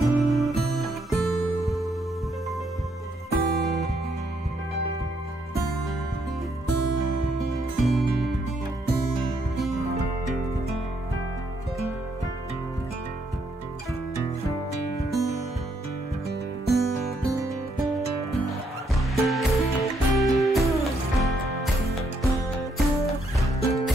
Bye.